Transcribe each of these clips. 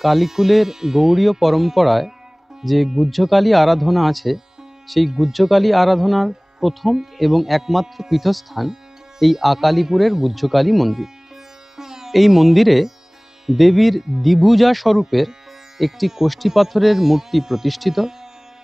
কালীকুলের গৌড়ীয় পরম্পরায় যে গুহ্যকালী আরাধনা আছে, সেই গুহ্যকালী আরাধনার প্রথম এবং একমাত্র পীঠস্থান এই আকালিপুরের গুহ্যকালী মন্দির। এই মন্দিরে দেবীর দ্বিভুজা স্বরূপের একটি কোষ্ঠী পাথরের মূর্তি প্রতিষ্ঠিত।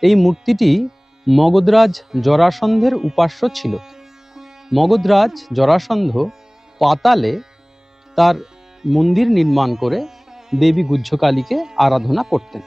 এই মূর্তিটি মগধরাজ জরাসন্ধের উপাস্য ছিল। মগধরাজ জরাসন্ধ পাতালে তার মন্দির নির্মাণ করে দেবী গুহ্যকালীকে আরাধনা করতেন।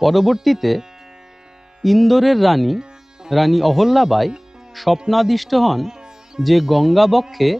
পরবর্তীতে ইন্দোরের রানী রানী অহল্যাবাই স্বপ্নাদিষ্ট হন যে গঙ্গাবক্ষে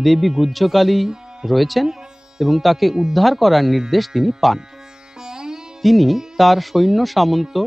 দেবী গুহ্যকালী রয়েছেন এবং তাকে উদ্ধার করার নির্দেশ তিনি পান। তিনি তার সৈন্য সামন্ত,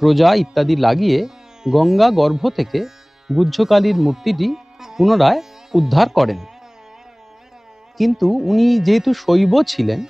প্রজা ইত্যাদি লাগিয়ে গঙ্গা গর্ভ থেকে গুহ্যকালীর মূর্তিটি পুনরায় উদ্ধার করেন। কিন্তু উনি যেহেতু শৈব ছিলেন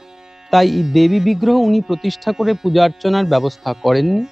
তাই এই দেবী বিগ্রহ উনি প্রতিষ্ঠা করে পূজা অর্চনার ব্যবস্থা করেননি।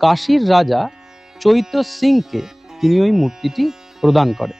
কাশীর রাজা চৈত সিংকে তিনি ওই মূর্তিটি প্রদান করেন।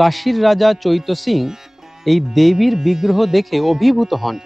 কাশীর রাজা চৈত সিং এই দেবীর বিগ্রহ দেখে অভিভূত হন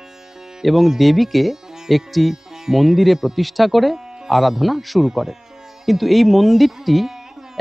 এবং দেবীকে একটি মন্দিরে প্রতিষ্ঠা করে আরাধনা শুরু করে কিন্তু এই মন্দিরটি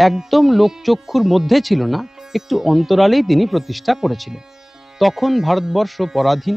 একদম লোকচক্ষুর মধ্যে ছিল না, একটু অন্তরালেই তিনি প্রতিষ্ঠা করেছিলেন। তখন ভারতবর্ষ পরাধীন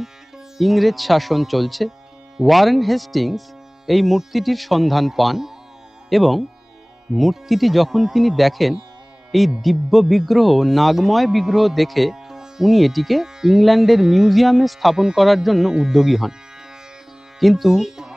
ইংরেজ শাসন চলছে, ওয়ারেন হেস্টিংস এই মূর্তিটির সন্ধান পান এবং মূর্তিটি যখন তিনি দেখেন, এই দিব্য বিগ্রহ, নাগময় বিগ্রহ দেখে উনি এটিকে ইংল্যান্ডের মিউজিয়ামে স্থাপন করার জন্য উদ্যোগী হন। কিন্তু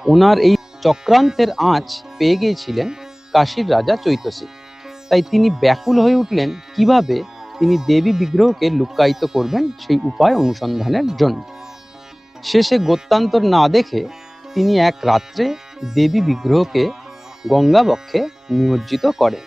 ওনার এই চক্রান্তের আঁচ পেয়ে গিয়েছিলেন কাশীর রাজা চৈতসিং। তাই তিনি ব্যাকুল হয়ে উঠলেন, কীভাবে তিনি দেবী বিগ্রহকে লুক্কায়িত করবেন সেই উপায় অনুসন্ধানের জন্য। শেষে গত্যান্তর না দেখে তিনি এক রাত্রে দেবী বিগ্রহকে গঙ্গাবক্ষে নিমজ্জিত করেন।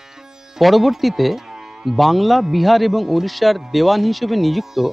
পরবর্তীতে বাংলা, বিহার এবং উড়িষ্যার দেওয়ান হিসেবে নিযুক্ত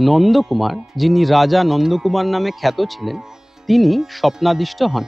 নন্দকুমার, যিনি রাজা নন্দকুমার নামে খ্যাত ছিলেন, তিনি স্বপ্নাদিষ্ট হন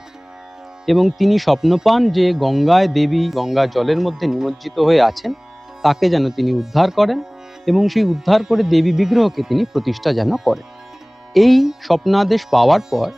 এবং তিনি স্বপ্ন পান যে গঙ্গায় দেবী গঙ্গা জলের মধ্যে নিমজ্জিত হয়ে আছেন, তাকে যেন তিনি উদ্ধার করেন এবং সেই উদ্ধার করে দেবী বিগ্রহকে তিনি প্রতিষ্ঠা যেন করেন। এই স্বপ্নাদেশ পাওয়ার পর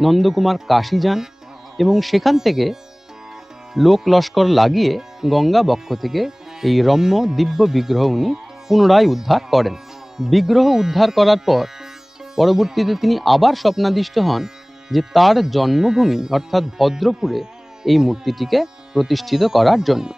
নন্দকুমার কাশি যান এবং সেখান থেকে লোক লস্কর লাগিয়ে গঙ্গা বক্ষ থেকে এই রম্য দিব্য বিগ্রহ উনি পুনরায় উদ্ধার করেন। বিগ্রহ উদ্ধার করার পর পরবর্তীতে তিনি আবার স্বপ্নাদিষ্ট হন যে তার জন্মভূমি অর্থাৎ ভদ্রপুরে এই মূর্তিটিকে প্রতিষ্ঠিত করার জন্য।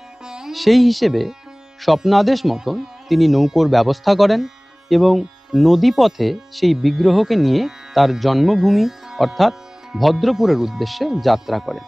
সেই হিসেবে স্বপ্নাদেশ মতন তিনি নৌকোর ব্যবস্থা করেন এবং নদীপথে সেই বিগ্রহকে নিয়ে তার জন্মভূমি, অর্থাৎ ভদ্রপুরের উদ্দেশ্যে যাত্রা করেন।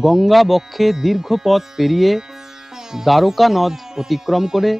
গঙ্গা বক্ষে দীর্ঘ পথ পেরিয়ে দ্বারকা নদ অতিক্রম করে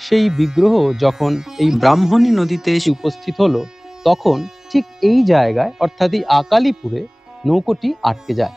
সেই বিগ্রহ যখন এই ব্রাহ্মণী নদীতে এসে উপস্থিত হলো, তখন ঠিক এই জায়গায়, অর্থাৎ এই আকালিপুরে, নৌকোটি আটকে যায়।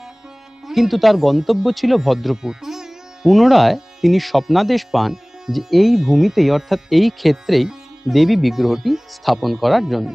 কিন্তু তার গন্তব্য ছিল ভদ্রপুর। পুনরায় তিনি স্বপ্নাদেশ পান যে এই ভূমিতেই, অর্থাৎ এই ক্ষেত্রেই দেবী বিগ্রহটি স্থাপন করার জন্য।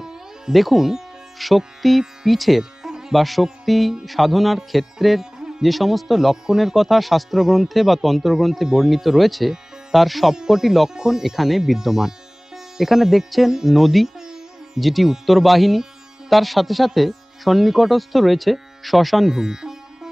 দেখুন, শক্তি পিঠের বা শক্তি সাধনার ক্ষেত্রের যে সমস্ত লক্ষণের কথা শাস্ত্রগ্রন্থে বা তন্ত্রগ্রন্থে বর্ণিত রয়েছে, তার সবকটি লক্ষণ এখানে বিদ্যমান। এখানে দেখছেন নদী, যেটি উত্তর বাহিনী, তার সাথে সাথে সন্নিকটস্থ রয়েছে শ্মশান ভূমি।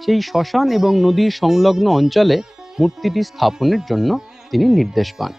সেই শ্মশান এবং নদীর সংলগ্ন অঞ্চলে মূর্তিটি স্থাপনের জন্য তিনি নির্দেশ পান।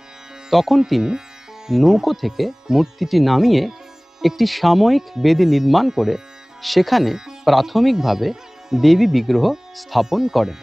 তখন তিনি নৌকো থেকে মূর্তিটি নামিয়ে একটি সাময়িক বেদি নির্মাণ করে সেখানে প্রাথমিকভাবে দেবী বিগ্রহ স্থাপন করেন।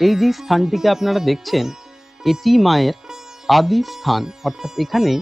এই যে স্থানটিকে আপনারা দেখছেন, এটি মায়ের আদি স্থান, অর্থাৎ এখানেই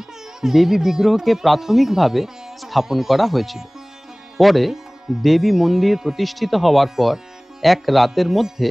দেবী বিগ্রহকে প্রাথমিকভাবে স্থাপন করা হয়েছিল। পরে দেবী মন্দির প্রতিষ্ঠিত হওয়ার পর এক রাতের মধ্যে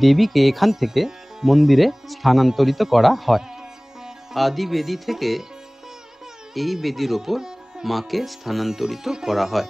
দেবীকে এখান থেকে মন্দিরে স্থানান্তরিত করা হয়। আদি বেদি থেকে এই বেদির ওপর মাকে স্থানান্তরিত করা হয়।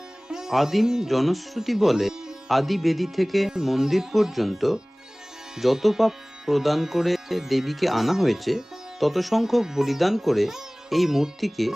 আদিম জনশ্রুতি বলে, আদি বেদি থেকে মন্দির পর্যন্ত যত পাপ প্রদান করে দেবীকে আনা হয়েছে, তত সংখ্যক বলিদান করে এই মূর্তিকে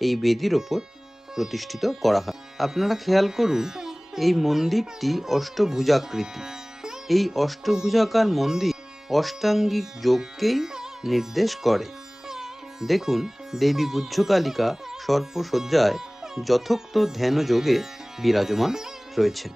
এই বেদির ওপর প্রতিষ্ঠিত করা হয়। আপনারা খেয়াল করুন, এই মন্দিরটি অষ্টভুজাকৃতি। এই অষ্টভুজাকার মন্দির অষ্টাঙ্গিক যোগকেই নির্দেশ করে। দেখুন, দেবী গুহ্যকালিকা সর্পসজ্জায় যথোক্ত ধ্যান যোগে বিরাজমান রয়েছেন।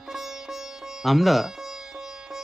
আমরা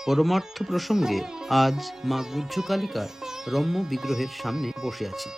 পরমার্থ প্রসঙ্গে আজ মা গুহ্যকালিকার রম্য বিগ্রহের সামনে বসে আছি।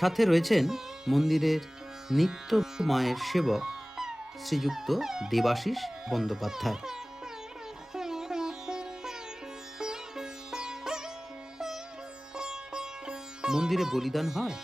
সাথে রয়েছেন মন্দিরের নিত্য মায়ের সেবক শ্রীযুক্ত দেবাশিস বন্দ্যোপাধ্যায়। মন্দিরে বলিদান হয়?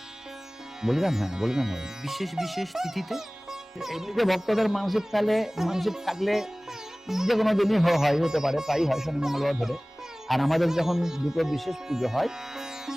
বলিলাম হ্যাঁ বলিলাম হয়। বিশেষ বিশেষ তিথিতে? এমনিতে ভক্তদের মানসিক থাকলে মানসিক থাকলে যে কোনো দিনই হয় হতে পারে প্রায়ই হয় শনি মঙ্গলবার ধরে। আর আমাদের যখন দুটো বিশেষ পুজো হয়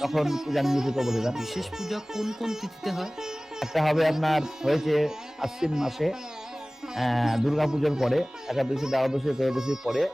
তখন পূজা নিবেদিত বলিদান। বিশেষ পূজা কোন কোন তিথিতে হয়? একটা হবে আপনার হয়েছে আশ্বিন মাসে আহ, দুর্গা পুজোর পরে একাদশী দ্বাদশী ত্রয়োদশীর পরে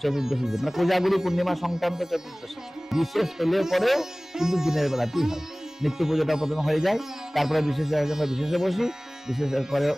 চতুর্দশী মানে কোজাগুড়ি পূর্ণিমা সংক্রান্ত চতুর্দশী। বিশেষ হলে পরেও কিন্তু দিনের বেলাতেই হয়। নিত্য পুজোটা প্রথমে হয়ে যায় তারপরে বিশেষ আমরা বিশেষে বসি বিশেষের পরে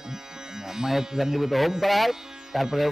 মায়ের পূজা নিবেদিত হোম করা হয় তারপরে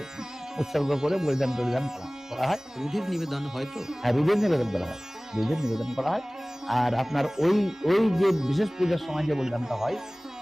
উৎসর্গ করে বলিদান টলিদান করা করা হয়। রুধির নিবেদন হয় তো? আর রুদের নিবেদন করা হয়। রুদের নিবেদন করা হয়। আর আপনার ওই ওই যে বিশেষ পূজার সময় যে বলিদানটা হয়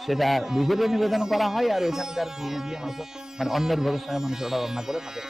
সেটা রুদেরও নিবেদন করা হয় আর ওইখানকার দিয়ে দিয়ে মানুষ মানে অন্যের ভোগের সঙ্গে মানুষ ওটা রান্না করে মাকে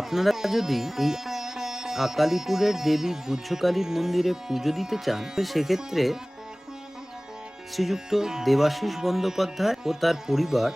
আপনারা যদি এই আকালিপুরের দেবী বুদ্ধকালীর মন্দিরে পুজো দিতে চান, সেক্ষেত্রে শ্রীযুক্ত দেবাশিস বন্দ্যোপাধ্যায় ও তার পরিবার,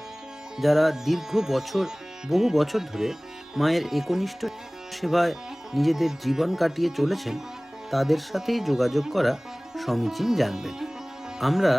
যারা দীর্ঘ বছর, বহু বছর ধরে মায়ের একনিষ্ঠ সেবায় নিজেদের জীবন কাটিয়ে চলেছেন, তাদের সাথেই যোগাযোগ করা সমীচীন জানবেন। আমরা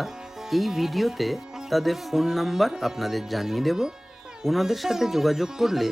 এই ভিডিওতে তাদের ফোন নাম্বার আপনাদের জানিয়ে দেব। ওনাদের সাথে যোগাযোগ করলে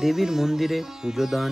দেবীর মন্দিরে পুজো দান,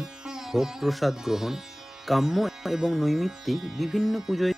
ভোগ প্রসাদ গ্রহণ, কাম্য এবং নৈমিত্তিক বিভিন্ন পুজোয়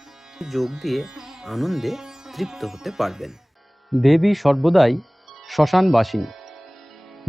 যোগ দিয়ে আনন্দে তৃপ্ত হতে পারবেন। দেবী সর্বদাই শ্মশানবাসিনী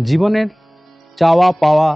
জীবনের চাওয়া পাওয়া,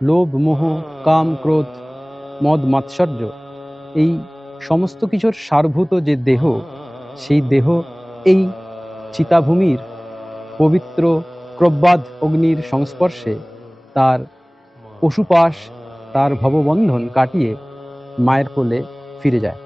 লোভ, মোহ, কাম, ক্রোধ, মদ, মাৎসর্য, এই সমস্ত কিছুর সারভূত যে দেহ, সেই দেহ এই চিতাভূমির পবিত্র প্রবাদ অগ্নির সংস্পর্শে তার পশুপাশ, তার ভববন্ধন কাটিয়ে মায়ের কোলে ফিরে যায়।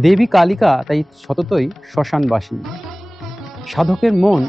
দেবী কালিকা তাই সততই শ্মশানবাসী। সাধকের মন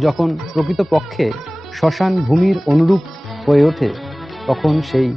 যখন প্রকৃতপক্ষে শ্মশান ভূমির অনুরূপ হয়ে ওঠে, তখন সেই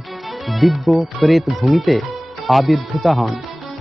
দিব্য প্রেত ভূমিতে আবির্ভূতা হন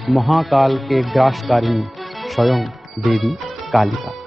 মহাকালকে গ্রাসকারিণী স্বয়ং দেবী কালিকা।